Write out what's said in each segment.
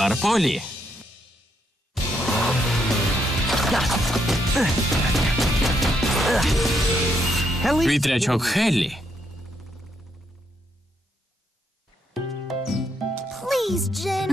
Робокар Полі. Вітрячок Хеллі.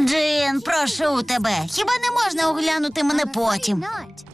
Джин, прошу тебе. Хіба не можна оглянути мене потім?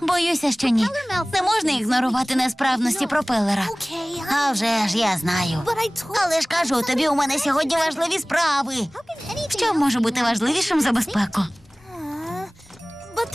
Боюся, що ні. Не можна ігнорувати несправності пропелера. А вже ж я знаю. Але ж кажу тобі, у мене сьогодні важливі справи. Що може бути важливішим за безпеку?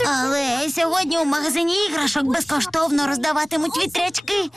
Але сьогодні у магазині іграшок безкоштовно роздаватимуть вітрячки.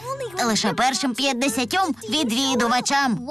Лише першим 50 відвідувачам.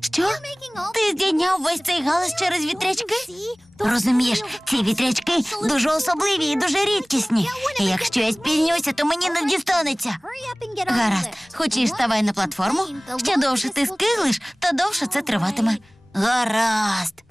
Що? Ти здійняв весь цей галас через вітрячки? Розумієш, ці вітрячки дуже особливі і дуже рідкісні. І якщо я спізнюся, то мені не дістанеться. Гаразд, хочеш ставай на платформу? Ще довше ти скиглиш, то довше це триватиме. Гаразд.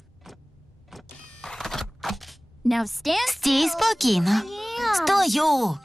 Стій спокійно. Стою.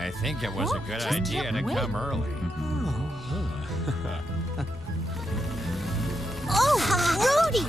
I think it was a good idea to come early.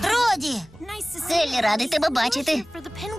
Роді, Селі, радий тебе бачити.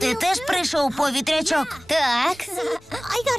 Ти теж прийшов по вітрячок? Так.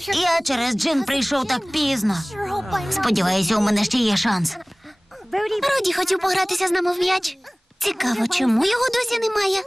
Я через джин прийшов так пізно. Сподіваюся, у мене ще є шанс. Роді хотів погратися з нами в м'яч. Цікаво, чому його досі немає.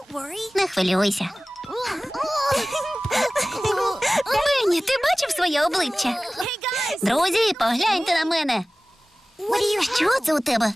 Не хвилюйся. Бенні, ти бачив своє обличчя? Друзі, погляньте на мене. Що це у тебе?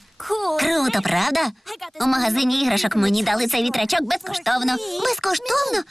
Круто, правда? У магазині іграшок мені дали цей вітрачок безкоштовно. Безкоштовно?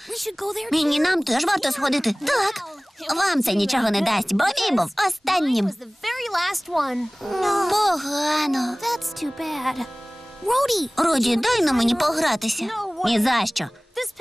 Ні, нам теж варто сходити. Так. Вам це нічого не дасть, бо мій був останнім. Погано. Роді, дай на мені погратися. Ні за що.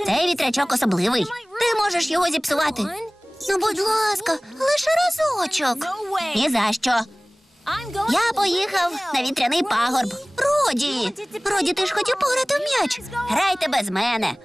Цей вітрячок особливий. Ти можеш його зіпсувати. Ну, будь ласка, лише разочок. Ні за що. Я поїхав на вітряний пагорб. Роді! Роді, ти ж хотів пограти в м'яч. Грайте без мене.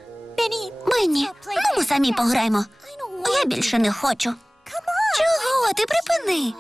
Бенні, ну ми самі пограємо. Я більше не хочу. Чого? Ти припини.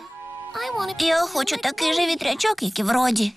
Я хочу такий же вітрячок, як і в роді.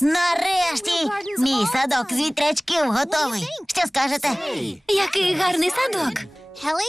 Нарешті мій садок з вітрячків готовий. Що скажете? Який гарний садок.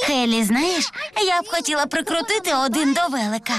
Хелі, знаєш, я б хотіла прикрутити один до велика.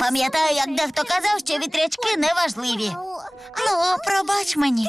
Пам'ятаю, як дехто казав, що вітрячки не важливі. Ну, пробач мені.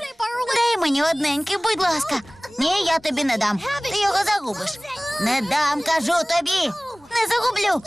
Дай мені одненький, будь ласка. Ні, я тобі не дам. Ти його загубиш. Не дам, кажу тобі. Не загублю.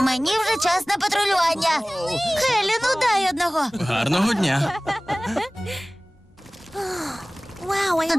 Мені вже час на патрулювання. Хелі, ну дай одного. Гарного дня.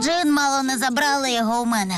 Джин мало не забрала його у мене.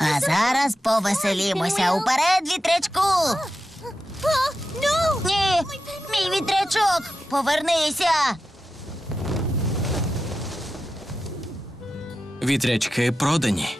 А зараз повеселімося. Уперед, вітрячку. Ні, мій вітрячок. Повернися. Вітрячки продані.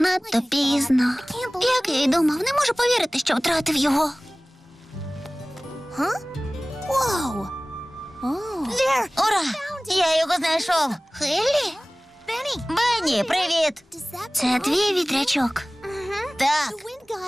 Надто пізно. Як я й думав, не можу повірити, що втратив його. Ура! Я його знайшов. Хеллі? Бенні, привіт! Це твій вітрячок. Так,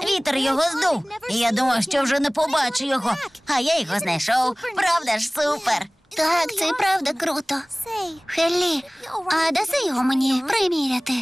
вітер його здув. Я думав, що вже не побачу його. А я його знайшов. Правда ж, супер. Так, це правда круто. Хеллі, а даси його мені приміряти?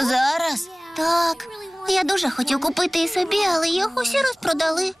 Зараз? Так. Я дуже хотів купити і собі, але їх усі розпродали.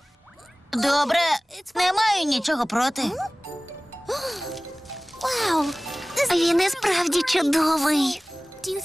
Добре, не маю нічого проти. Він і справді чудовий.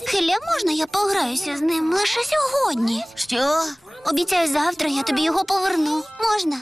Хеля, можна я пограюся з ним лише сьогодні? Що? Обіцяю, завтра я тобі його поверну. Можна?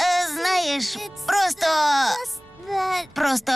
Е, знаєш, просто. Просто.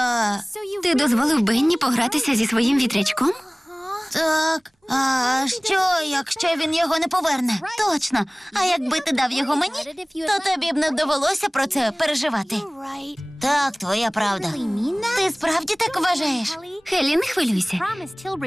Ти дозволив Бенні погратися зі своїм вітрячком? Так. А що, якщо він його не поверне? Точно. А якби ти дав його мені, то тобі б не довелося про це переживати. Так, твоя правда. Ти справді так вважаєш? Хелі, не хвилюйся.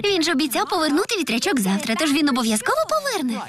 Він ж обіцяв повернути вітрячок завтра, тож він обов'язково поверне.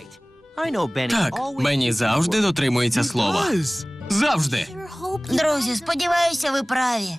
Так, Бенні завжди дотримується слова. Завжди. Друзі, сподіваюся, ви праві.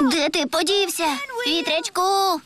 Де ти подівся? Вітрячку?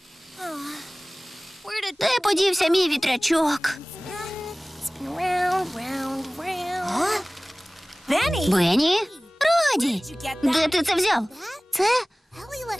Де подівся мій вітрячок? Бенні? Роді! Де ти це взяв? Це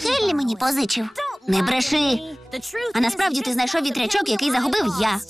Хеллі мені позичив. Не бреши. А насправді ти знайшов вітрячок, який загубив я.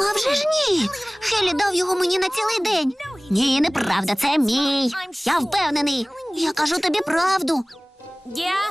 А вже ж ні. Хеллі дав його мені на цілий день. Ні, неправда, це мій. Я впевнений. Я кажу тобі правду.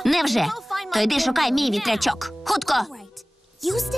Невже? То йди шукай мій вітрячок. Хутко.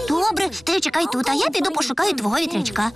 Добре, ти чекай тут, а я піду пошукаю твого вітрячка.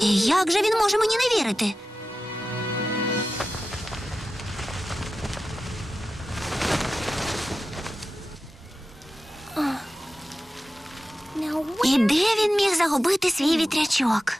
І як же він може мені не вірити? І де він міг загубити свій вітрячок?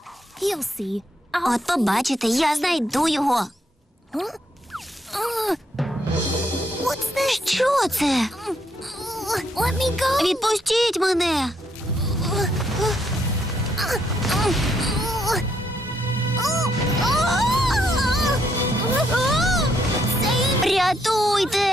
От побачите, я знайду його. Що це? Відпустіть мене. Рятуйте.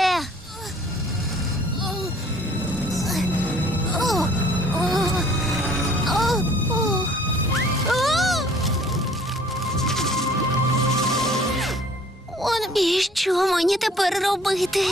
І що мені тепер робити?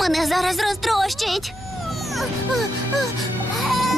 Мене зараз розтрощить.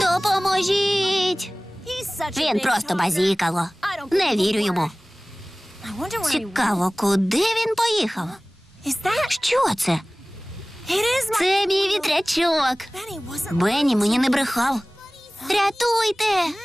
Допоможіть. Він просто базікало. Не вірю йому. Цікаво, куди він поїхав? Що це? Це мій вітрячок. Бенні мені не брехав. Рятуйте!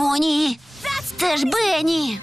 О, ні! Це ж Бенні!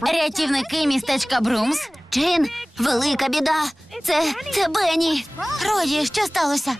Рятівники містечка Брумс. Джин, велика біда. Це це Бенні. Роді, що сталося?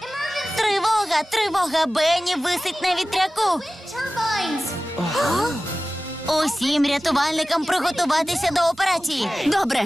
Тривога, тривога, Бенні висить на вітряку. Усім рятувальникам приготуватися до операції. Добре.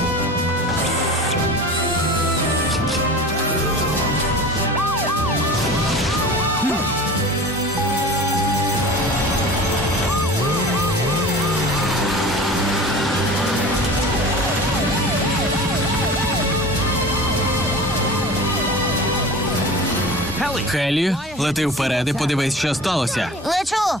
Хелі, лети вперед і подивись, що сталося. Лечу.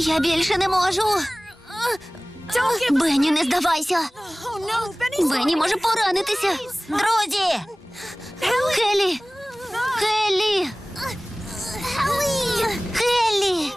Я більше не можу. Бенні, не здавайся. Бенні може поранитися. Друзі! Хелі! Хелі! Хелі!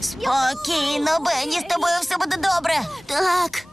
Спокійно, Бенні, з тобою все буде добре. Так.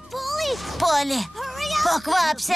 Полі, поквапся.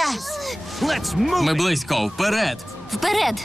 Ми близько, вперед. Вперед.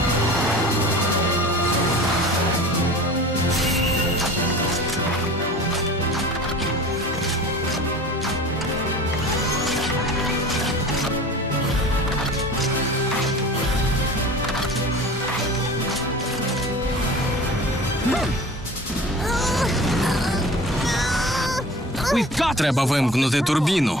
Треба вимкнути турбіну.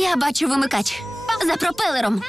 Я бачу вимикач за пропелером.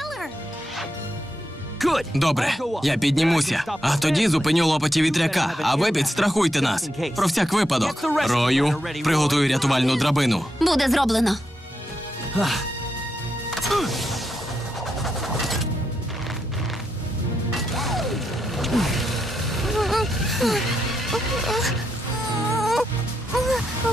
Добре, я піднімуся, а тоді зупиню лопаті вітряка. А ви підстрахуйте нас про всяк випадок. Рою приготую рятувальну драбину. Буде зроблено.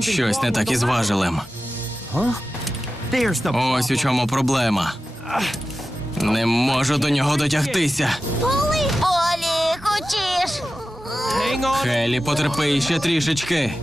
Щось не так із важелем. Ось у чому проблема. Не можу до нього дотягтися. Полі, хочеш? Хелі, потерпи ще трішечки.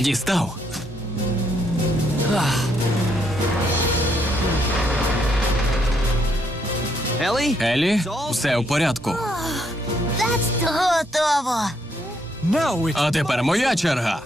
Дістав. Хелі, все в порядку. Готово. А тепер моя черга.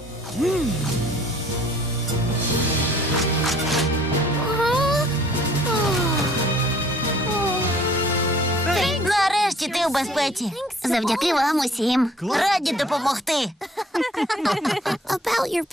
Нарешті ти в безпеці. Завдяки вам усім. Раді допомогти.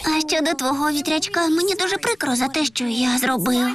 А щодо твого вітрячка, мені дуже прикро за те, що я зробив.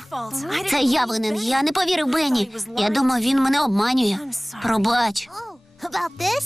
Це я винен. Я не повірив Бенні. Я думав, він мене обманює. Пробач.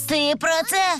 Ти про це?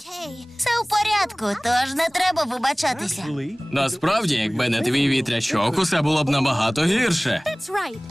Все в порядку, тож не треба вибачатися. Насправді, якби не твій вітрячок, усе було б набагато гірше.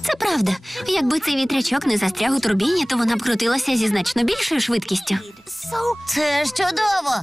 Це правда. Якби цей вітрячок не застряг у турбіні, то вона б крутилася зі значно більшою швидкістю. Це ж чудово.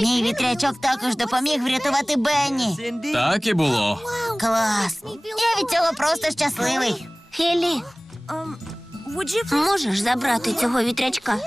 Мій вітрячок також допоміг врятувати Бенні. Так і було. Клас. Я від цього просто щасливий. Хелі, можеш забрати цього вітрячка?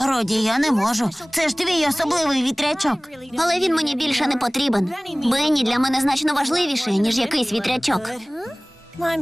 Роді, я не можу. Це ж твій особливий вітрячок. Але він мені більше не потрібен. Бенні для мене значно важливіше, ніж якийсь вітрячок.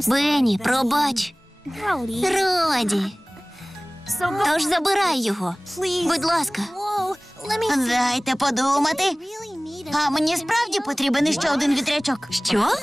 Бенні, пробач. Роді. Тож забирай його. Будь ласка. Дайте подумати. А мені справді потрібен іще один вітрячок. Що?